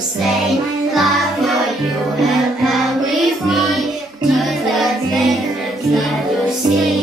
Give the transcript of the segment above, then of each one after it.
say Love your you and come with me. To the things that you see.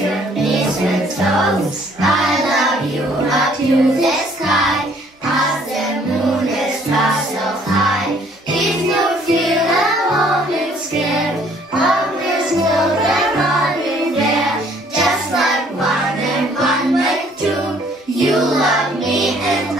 Mr. Mistletoes. I love you up to the sky, past the moon and stars high. If you feel alone and scared, always know that I'm there. Just like one and one make two, you love me and